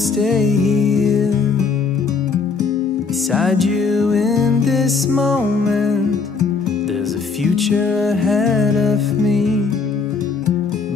stay here beside you in this moment. There's a future ahead of me,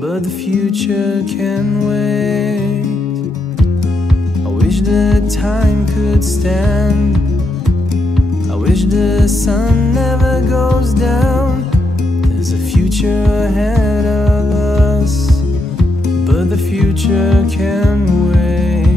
but the future can wait. I wish the time could stand. I wish the sun never goes down. There's a future ahead of us, but the future can wait.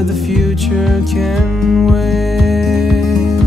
The future can wait.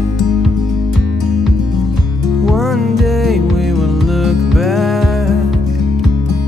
One day we will look back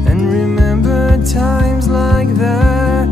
and remember times like that.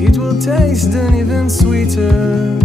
It will taste even sweeter.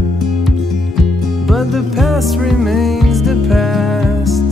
But the past remains the past.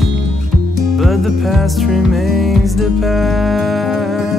But the past remains the past.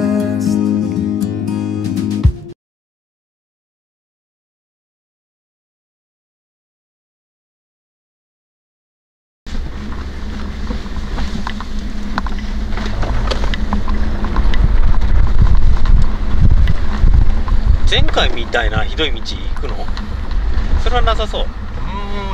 前回みたいなひどい道行くの？それはなさそう。も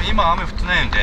う今雨降ってないんで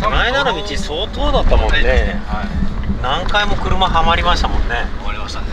この間の道相当だったもんね。はい。何回も車はまりましたもんね。終わりましたね。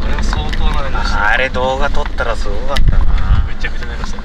これは相当なりました。あれ動画撮ったらすごかったな。めちゃくちゃなりました。ね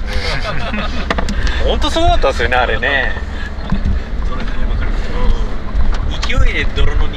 ほんとすごかったですよねあれね。勢いで泥の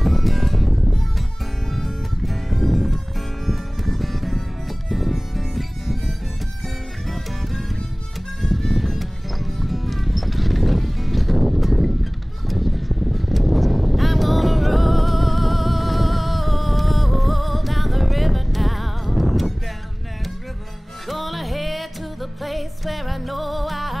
place where I know I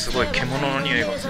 すごい獣の匂いが。ス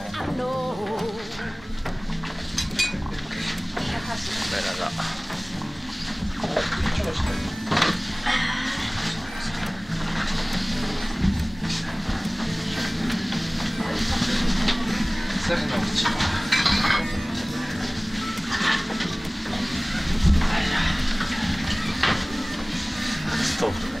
トーブとか。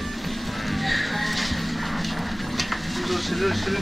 dur siliyor siliyor.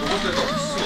работает все.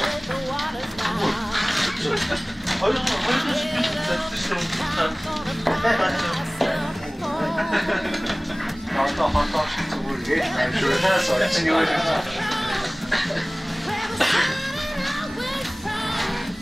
Вот. Можно спить, ты что? Hatta hatta şimdi bu geçmem şöyle sonra seni öldüreceğim.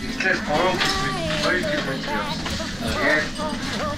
İlkler parol kısmı. Hayır kıymet diyorsun. Evet. い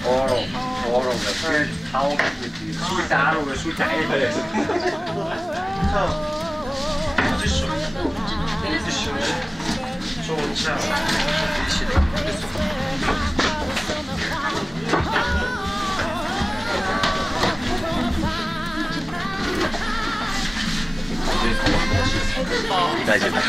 い 大丈夫あ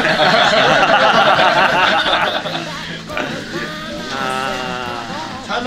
ー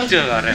ちょっとあれ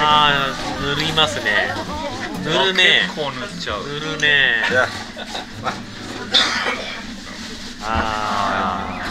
あー塗りますね。塗るね。結構塗っちゃう。塗るね。あ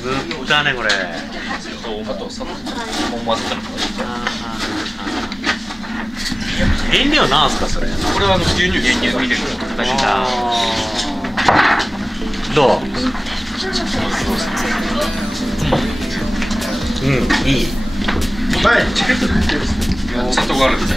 ー。塗ったねこれ。あとさもう混ぜたの原料なんすかそれこれはあの牛乳牛乳どううん。いい。砂糖があるんで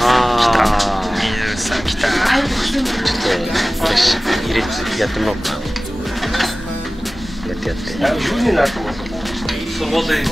ああ水さん来たちょっとよし入れてやってもらおうかやってやってそこでよ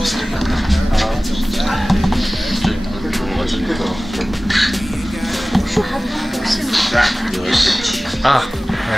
しあ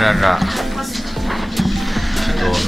らら。どうぞ。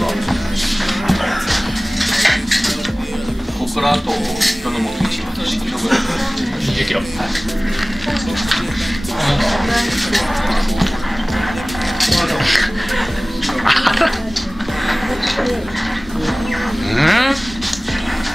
ここからあと人のもと1 0キロぐらい。20キロうん。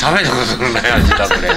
食べたことのない味だこれ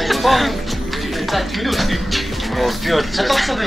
ちょっと不思議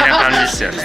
な感じですよね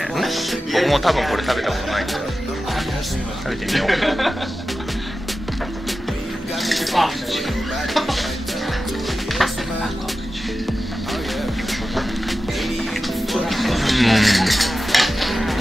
僕も多分これ食べたことないんで食べてみよう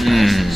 うんうん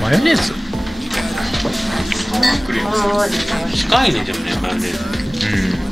マヨネーズ。近いねでもねマヨネーズうん。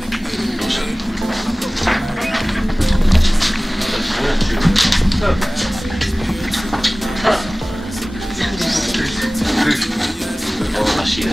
難しいね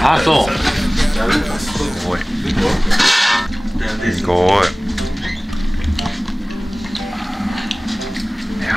あそうすごいすごい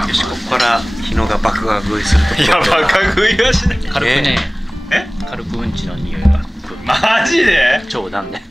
よしここから日野が爆破食いするといやバカ食いはしない軽くねえ軽くうんちの匂いがマジで？長男で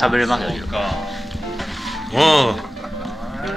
食べれますよ。か。おう。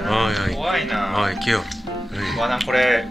おいおい。怖いな。おい行けよう。わなこれ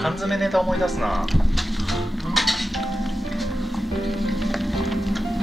缶詰ネタ思い出すな。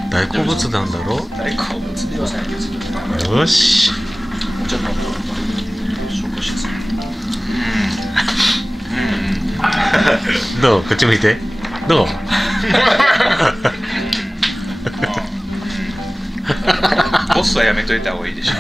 大好物なんだろ？大好物ではないよし。どうこっち向いて。どう？ボスはやめといた方がいいでしょ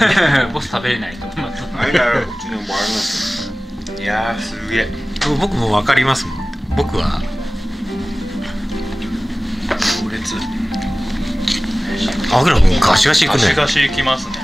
ボス食べれないと思いますいやーすげえ。僕も分かりますもん。僕は強烈あぐらもうガシガシいくね。ガシガシいきますね。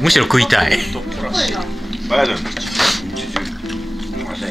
むしろ食いたい。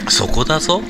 そこだぞ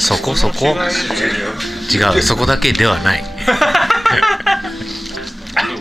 そこそこ。違う。そこだけではない。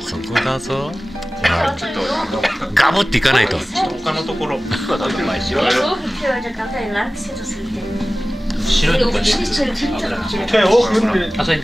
そこだぞ。ちょっとガブっていかないと。他のところ。我去了这刚才哪个写的是的？我去这里听着。朝に。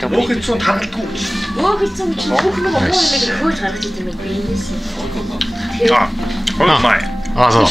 あこれうまいあそうこ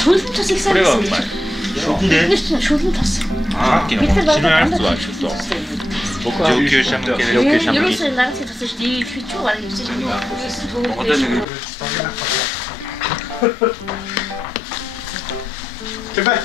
い？あっきのこ白いやつはちょっと上級者向けで上級者向け。先輩、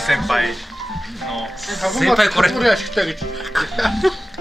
先輩の先輩これ。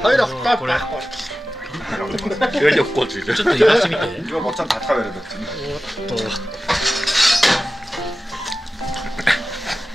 入らふたこれ。ちょっと揺らしてみて。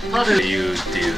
이거 먹자 다食べる言うっていう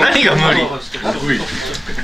何が無理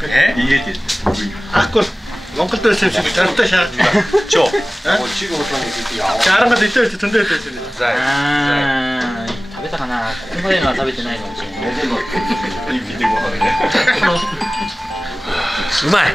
え 이게 이게 Aku Mongkot terus sini. Terus ya. 저 Cara nggak itu itu tentu itu sini. あー食べたかなここまでのは食べてないかもしれない うまい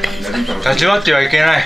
味わってはいけない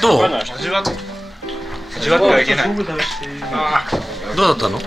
どう味わっ味わってはいけないうんどうだったの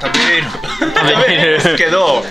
食べれる。食べれる。けど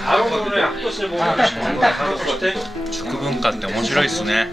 食文化って面白いですね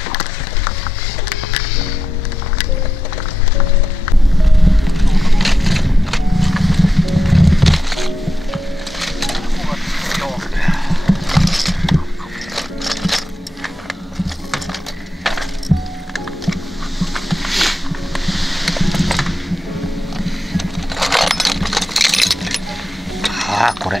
ああこれ。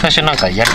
最初なんかやる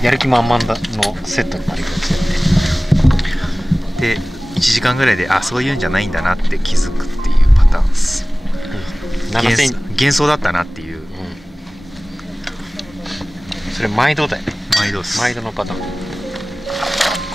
やる気満々だのセットになりますよねで1時間ぐらいであそういうんじゃないんだなって気づくっていうパターンです。幻7000想幻想だったなっていう。それ毎度だよね。毎度っす。毎度のパターン。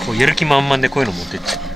こうやる気満々でこういうの持ってっちゃう